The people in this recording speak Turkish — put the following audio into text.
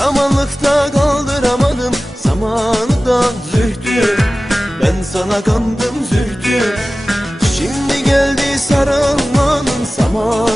Samanlıkta kaldıramadım zamanı da zühdü Ben sana kandım zühdü Şimdi geldi sarılmanın zamanı.